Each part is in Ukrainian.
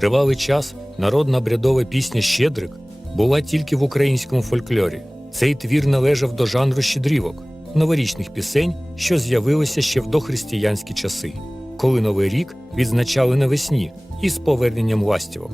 Тривалий час народна брядова пісня Щедрик була тільки в українському фольклорі. Цей твір належав до жанру щедрівок, новорічних пісень, що з'явилися ще в дохристиянські часи, коли Новий рік відзначали навесні із поверненням ластівок.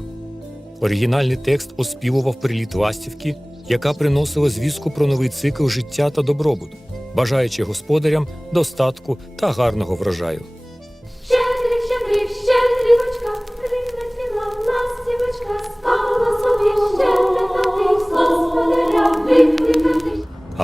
Оригінальний текст оспівував приліт ластівки, яка приносила звістку про новий цикл життя та добробут, бажаючи господарям достатку та гарного врожаю.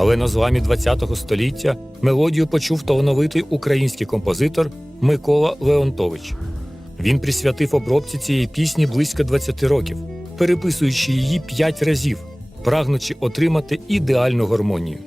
Але на зламі ХХ століття мелодію почув талановитий український композитор Микола Леонтович. Він присвятив обробці цієї пісні близько 20 років, переписуючи її п'ять разів, прагнучи отримати ідеальну гармонію.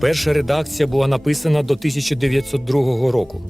Перша редакція була написана до 1902 року,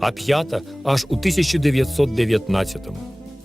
а п'ята аж у 1919-му.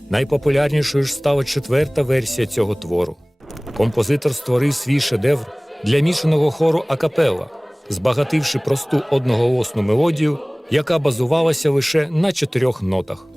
Найпопулярнішою ж стала четверта версія цього твору. Композитор створив свій шедевр для мішаного хору Акапела, збагативши просту одноголосну мелодію, яка базувалася лише на чотирьох нотах.